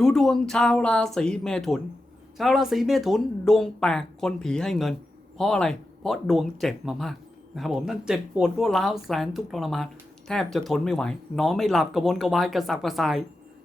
ดูดวงชาวราศีเมถุน ชาวราศีเมถุนดวงแปลกคนผีให้เงิน เพราะอะไร เพราะดวงเจ็บมามากนะครับผมนั่นเจ็บปวดรวดร้าวแสนทุกข์ทรมานแทบจะทนไม่ไหวนอนไม่หลับกระวนกระวายกระสับกระส่าย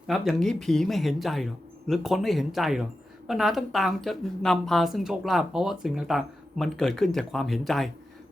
นะครับอย่างนี้ผีไม่เห็นใจหรอหรือคนไม่เห็นใจหรอปัญหาต่างๆจะนำพาซึ่งโชคลาภเพราะว่าสิ่งต่างๆ มันเกิดขึ้นจากความเห็นใจ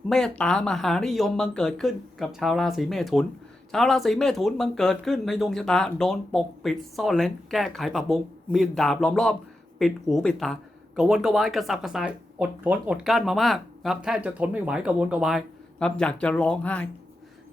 เมตตามหานิยมบังเกิดขึ้นกับชาวราศีเมถุน ชาวราศีเมถุนบังเกิดขึ้นในดวงชะตาโดนปกปิดซ่อนเลนแก้ไขปรับปรุงมีดาบล้อมรอบ ปิดหูปิดตากระวนกระวายกระสับกระส่ายอดทนอดกั้นมามากครับแทบจะทนไม่ไหวกระวนกระวายครับอยากจะร้องไห้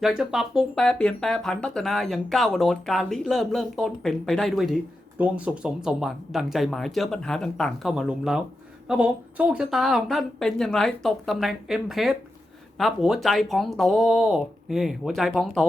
อยากจะปรับปรุงแปลเปลี่ยนแปลผันพัฒนาอย่างก้าวกระโดดการริเริ่มเริ่มต้นเป็นไปได้ด้วยดีดวงสุขสมสมหวังดังใจหมายเจอปัญหาต่างๆ เข้ามาลุมแล้วครับผมโชคชะตาของท่านเป็นอย่างไรตกตำแหน่งเอ็มเพ ครับหัวใจพองโตนี่หัวใจพองโต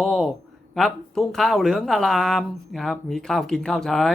ครับทุ่งข้าวเหลืองอารามนะครับมีข้าวกินข้าวใช้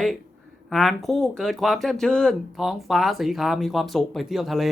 หารคู่เกิดความแช่มชื่น ท้องฟ้าสีขาวมีความสุขไปเที่ยวทะเล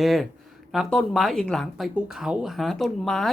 น้ำต้นไม้อิงหลังไปภูเขาหาต้นไม้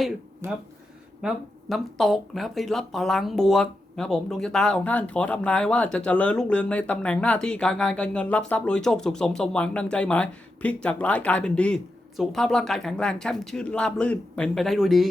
นะครับน้ำน้ำตกนะครับไปรับพลังบวกนะผมดวงชะตาของท่านขอทำนายว่าจะเจริญรุ่งเรืองในตำแหน่งหน้าที่การงานการเงินรับทรัพย์รวยโชคสุขสมสมหวังดังใจหมายพลิกจากร้ายกลายเป็นดี สุขภาพร่างกายแข็งแรงแช่มชื่นราบลื่นเป็นไปได้ด้วยดี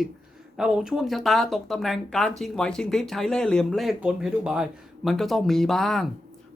นะผมช่วงชะตาตกตำแหน่งการชิงไหวชิงพริบใช้เล่ห์เหลี่ยมเล่ห์กลเพทุบาย มันก็ต้องมีบ้าง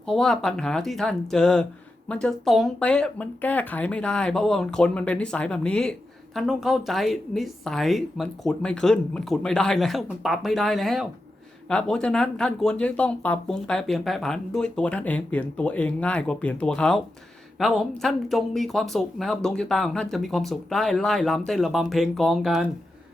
เพราะว่าปัญหาที่ท่านเจอ มันจะตรงเป๊ะมันแก้ไขไม่ได้ เพราะว่าคนมันเป็นนิสัยแบบนี้ ท่านต้องเข้าใจนิสัยมันขุดไม่ขึ้น มันขุดไม่ได้แล้ว มันปรับไม่ได้แล้วนะเพราะฉะนั้นท่านควรจะต้องปรับปรุงแปลเปลี่ยนแปลผันด้วยตัวท่านเองเปลี่ยนตัวเองง่ายกว่าเปลี่ยนตัวเขา นะครับผมท่านจงมีความสุขนะครับดวงชะตาของท่านจะมีความสุขได้ไล่ลำเต้นระบำเพลงกองกัน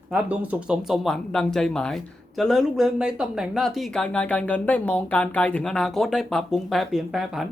นะครับดวงสุขสมสมหวังดังใจหมายเจริญรุ่งเรืองในตำแหน่งหน้าที่การงานการเงินได้มองการไกลถึงอนาคตได้ปรับปรุงแปลเปลี่ยนแปลผัน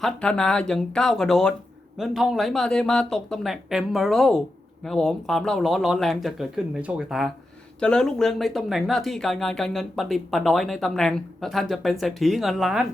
พัฒนาอย่างก้าวกระโดด เงินทองไหลมาเทมาตกตำแหน่งเอมเมอรัลนะครับผมความเล่าร้อนร้อนแรงจะเกิดขึ้นในโชคชะตาเจริญรุ่งเรืองในตำแหน่งหน้าที่การงานการเงินประดิษฐ์ประดอยในตำแหน่ง และท่านจะเป็นเศรษฐีเงินล้าน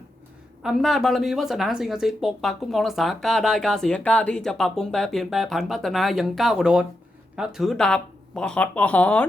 อำนาจบารมีวาสนาสิ่งศักดิ์สิทธิ์ปกปักคุ้มครองรักษากล้าได้กล้าเสียกล้าที่จะปรับปรุงแปลเปลี่ยนแปลผันพัฒนาอย่างก้าวกระโดดนะครับถือดาบปะหอดปะหอน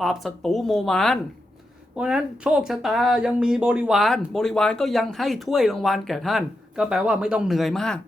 ปราบศัตรูโมมานเพราะฉะนั้นโชคชะตายังมีบริวาร บริวารก็ยังให้ถ้วยรางวัลแก่ท่าน ก็แปลว่าไม่ต้องเหนื่อยมาก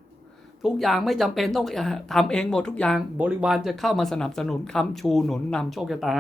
ทุกอย่างไม่จำเป็นต้องทำเองหมดทุกอย่างบริวารจะเข้ามาสนับสนุนค้ำชูหนุนนำโชคชะตา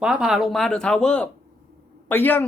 ฟ้าผ่าลงมาเดอะทาวเวอร์เปี้ยง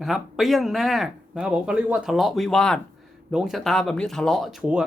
นะครับเปี้ยงแน่ นะครับผมก็เรียกว่าทะเลาะวิวาทดวงชะตาแบบนี้ทะเลาะชัว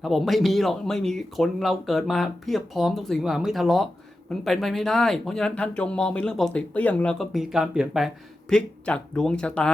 ครับผมไม่มีหรอกไม่มีคนเราเกิดมาเพียบพร้อมทุกสิ่งว่าไม่ทะเลาะมันเป็นไปไม่ได้ เพราะฉะนั้นท่านจงมองเป็นเรื่องปกติเปี้ยงแล้วก็มีการเปลี่ยนแปลงพลิกจากดวงชะตา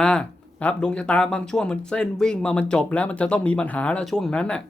ครับดวงชะตาบางช่วงมันเส้นวิ่งมามันจบแล้วมันจะต้องมีปัญหาแล้วช่วงนั้นน่ะ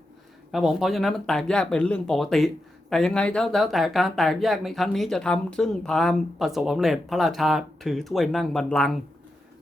ครับผมเพราะฉะนั้นมันแตกแยกเป็นเรื่องปกติ แต่ยังไงแล้วแล้วแต่การแตกแยกในครั้งนี้จะทำซึ่งพามประสบความสำเร็จพระราชาถือถ้วยนั่งบัลลังก์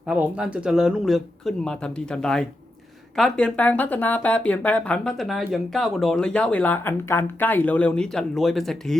ครับผมท่านจะเจริญรุ่งเรืองขึ้นมาทันทีทันใด การเปลี่ยนแปลงพัฒนาแปลเปลี่ยนแปลงผันพัฒนาอย่างก้าวกระโดดระยะเวลาอันการใกล้เร็วๆนี้จะรวยเป็นเศรษฐี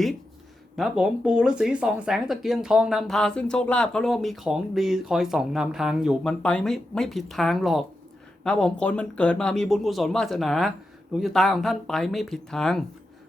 นะครับผมปูฤาษีสองแสงตะเกียงทองนำพาซึ่งโชคลาภเขาเรียกว่ามีของดีคอยส่องนำทางอยู่มันไปไม่ไม่ผิดทางหรอกนะครับผมคนมันเกิดมามีบุญกุศลวาสนาดวงชะตาของท่านไปไม่ผิดทาง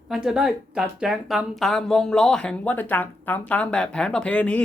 ท่านจะได้จัดแจงตามตามวงล้อแห่งวัฏจักรตามตามแบบแผนประเพณี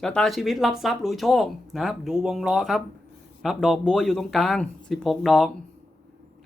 ชะตาชีวิตรับทรัพย์รวยโชคนะครับ ดูวงล้อครับครับดอกบัวอยู่ตรงกลาง 16 ดอก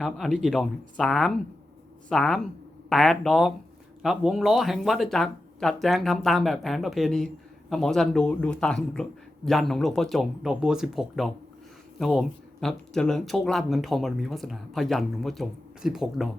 ครับอันนี้กี่ดอกสามสามแปดดอกครับวงล้อแห่งวัฏจักรจัดแจงทำตามแบบแผนประเพณีหมอจันดูดูตามยันของหลวงพ่อจง ดอกบัว 16 ดอกนะผมนะครับเจริญโชคลาภเงินทองบารมีวาสนาพยันหลวงพ่อจง 16 ดอก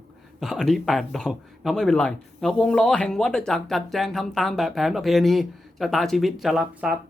อันนี้ 8 ดอกนะไม่เป็นไรนะวงล้อแห่งวัฏจักรจัดแจงทำตามแบบแผนประเพณี ชะตาชีวิตจะรับทรัพย์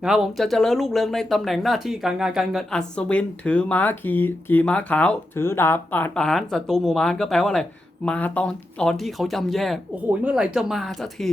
นะครับผมจะเจริญลูกเรืองในตำแหน่งหน้าที่การงานการเงินอัศวิน ถือม้าขี่ขี่ม้าขาว ถือดาบปาดประหารศัตรูหมู่มารก็แปลว่าอะไร มาตอนตอนที่เขาจำแย่ โอ้โห เมื่อไหร่จะมาสักที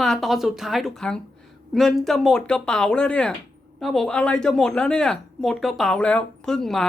มาตอนสุดท้ายทุกครั้ง เงินจะหมดกระเป๋าแล้วเนี่ยนะผมอะไรจะหมดแล้วเนี่ย หมดกระเป๋าแล้วเพิ่งมา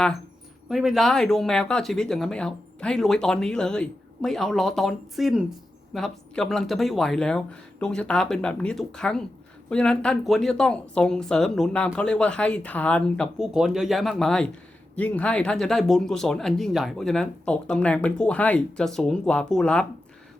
ไม่ไม่ได้ดวงแมวก็ชีวิตอย่างนั้นไม่เอา ให้รวยตอนนี้เลย ไม่เอารอตอนสิ้น นะครับกำลังจะไม่ไหวแล้วดวงชะตาเป็นแบบนี้ทุกครั้ง เพราะฉะนั้นท่านควรที่จะต้องส่งเสริมหนุนนำเขาเรียกว่าให้ทานกับผู้คนเยอะแยะมากมาย ยิ่งให้ท่านจะได้บุญกุศลอันยิ่งใหญ่เพราะฉะนั้นตกตำแหน่งเป็นผู้ให้จะสูงกว่าผู้รับ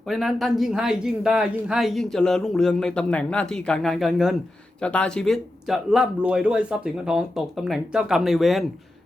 เพราะฉะนั้นท่านยิ่งให้ยิ่งได้ยิ่งให้ยิ่งเจริญรุ่งเรืองในตำแหน่งหน้าที่การงานการเงินชะตาชีวิตจะร่ำรวยด้วยทรัพย์สินเงินทองตกตำแหน่งเจ้ากรรมในเวร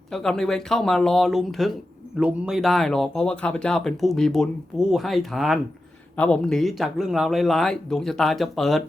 เจ้ากรรมในเวรเข้ามารอลุมถึงลุมไม่ได้หรอกเพราะว่าข้าพเจ้าเป็นผู้มีบุญผู้ให้ทาน นะผมหนีจากเรื่องราวร้ายๆดวงชะตาจะเปิด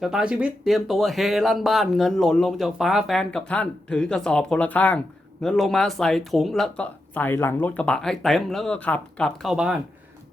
ชะตาชีวิตเตรียมตัวเฮลั่นบ้านเงินหล่นลงจากฟ้าแฟนกับท่าน ถือกระสอบคนละข้าง เงินลงมาใส่ถุงแล้วก็ใส่หลังรถกระบะให้เต็มแล้วก็ขับกลับเข้าบ้าน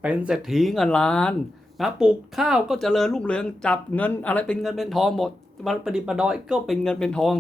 เป็นเศรษฐีเงินล้านนะปลูกข้าวก็เจริญรุ่งเรืองจับเงินอะไรเป็นเงินเป็นทองหมดวันประดิษฐ์ประดอยก็เป็นเงินเป็นทอง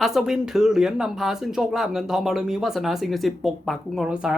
อัศวินถือเหรียญนำพาซึ่งโชคลาภเงินทองบารมีวาสนาสิ่งศักดิ์สิทธิ์ปกปักคุ้มครองรักษา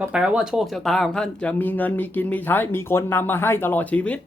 ก็แปลว่าโชคชะตาของท่านจะมีเงินมีกินมีใช้ มีคนนำมาให้ตลอดชีวิต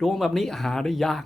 ดวงแบบนี้หาได้ยาก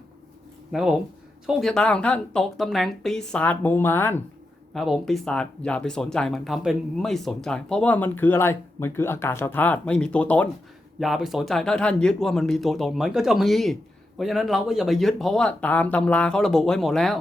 นะครับผมโชคชะตาของท่านตกตำแหน่งปีศาจหมู่มารนะครับผมปีศาจอย่าไปสนใจมันทำเป็นไม่สนใจ เพราะว่ามันคืออะไรมันคืออากาศธาตุไม่มีตัวตนอย่าไปสนใจถ้าท่านยึดว่ามันมีตัวตนมันก็จะมี เพราะฉะนั้นเราก็อย่าไปยึดเพราะว่าตามตำราเขาระบุไว้หมดแล้ว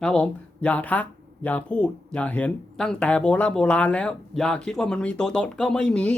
นะครับผมอย่าทัก อย่าพูด อย่าเห็นตั้งแต่โบราณโบราณแล้ว อย่าคิดว่ามันมีตัวตนก็ไม่มี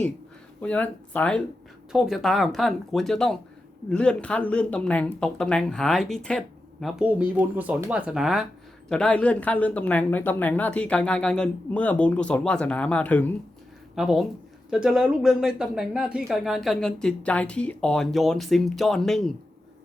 เพราะฉะนั้นสายโชคชะตาของท่านควรจะต้องเลื่อนขั้นเลื่อนตำแหน่งตกตำแหน่งหายพิเทศนะผู้มีบุญกุศลวาสนา จะได้เลื่อนขั้นเลื่อนตำแหน่งในตำแหน่งหน้าที่การงานการเงิน เมื่อบุญกุศลวาสนามาถึงนะผมจะเจริญรุ่งเรืองในตำแหน่งหน้าที่การงานการเงินจิตใจที่อ่อนโยนซิมจ้อนนิ่ง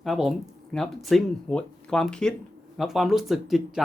นะผมนะครับซิมหัวความคิดนะความรู้สึกจิตใจ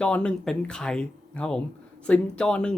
จ้อนึ่งเป็นไข่นะครับผมซิมจ้อนึ่ง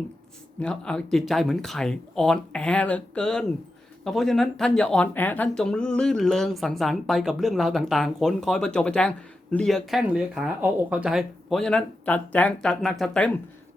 นะครับเอาจิตใจเหมือนไข่อ่อนแอเหลือเกินแล้วเพราะฉะนั้นท่านอย่าอ่อนแอท่านจงลื่นเลงสังสรรค์ไปกับเรื่องราวต่างๆคนคอยประจบประแจงเลียแข้งเลียขาเอาอกเอาใจ เพราะฉะนั้นจัดแจงจัดหนักจัดเต็ม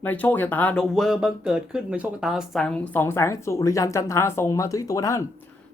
ในโชคชะตาเดเวอร์บังเกิดขึ้นในโชคชะตาแสงสองแสงสุริยันจันทาส่งมาที่ตัวท่าน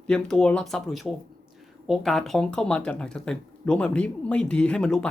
เตรียมตัวรับทรัพย์โดยโชค โอกาสทองเข้ามาจัดหนักจัดเต็มดวงแบบนี้ไม่ดีให้มันรู้ไป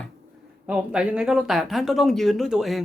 ครับแต่ยังไงก็แล้วแต่ท่านก็ต้องยืนด้วยตัวเอง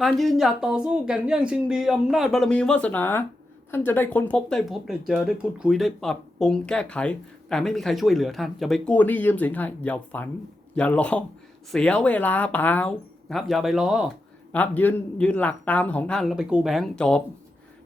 การยืนหยัดต่อสู้แข่งแย่งชิงดีอำนาจบารมีวาสนา ท่านจะได้ค้นพบได้พบได้เจอได้พูดคุยได้ปรับปรุงแก้ไข แต่ไม่มีใครช่วยเหลือท่านจะไปกู้หนี้ยืมสินใครอย่าฝัน อย่ารอเสียเวลาเปล่านะครับอย่าไปรอนะครับยืนยืนหลักตามของท่านแล้วไปกู้แบงก์จบ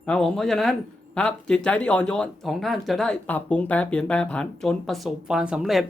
นะครับผมเพราะฉะนั้นนะครับจิตใจที่อ่อนโยนของท่านจะได้ปรับปรุงแปลเปลี่ยนแปลผันจนประสบความสำเร็จ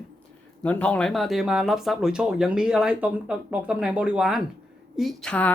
เงินทองไหลมาเทมารับทรัพย์หรือโชค ยังมีอะไรตรงตกตำแหน่งบริวาร อิจฉา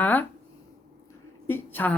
อิจฉา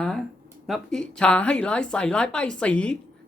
นะอิจฉาให้ร้ายใส่ร้ายป้ายสี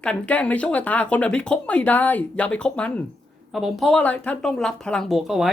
กันแกล้งในโชคชะตาคนแบบนี้คบไม่ได้ อย่าไปคบมันครับผมเพราะว่าอะไรท่านต้องรับพลังบวกเอาไว้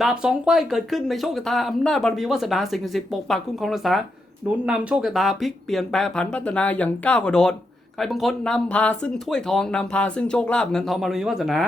ดาบสองไขว้เกิดขึ้นในโชคชะตาอำนาจบารมีวาสนาสิ่งศักดิ์สิทธิ์ปกปักคุ้มครองรักษาหนุนนำโชคชะตาพลิกเปลี่ยนแปลผันพัฒนาอย่างก้าวกระโดดใครบางคนนำพาซึ่งถ้วยทองนำพาซึ่งโชคลาภเงินทองบารมีวาสนา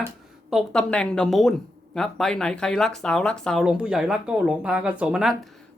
ตกตำแหน่งเดอะมูน นะไปไหนใครรักสาวรักสาวหลงผู้ใหญ่รักก็หลงพากันโสมนัต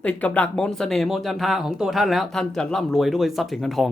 ติดกับดักมนเสน่ห์มนจันทาของตัวท่านแล้ว ท่านจะร่ำรวยด้วยทรัพย์สินเงินทอง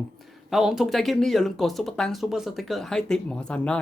นะผมถูกใจคลิปนี้อย่าลืมกดซุปเปอร์ตังซุปเปอร์สติกเกอร์ให้ติปหมอซันได้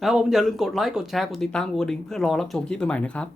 นะผมอย่าลืมกดไลค์กดแชร์กดติดตามกดดิ่งเพื่อรอรับชมคลิปใหม่ๆนะครับ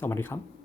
สวัสดีครับ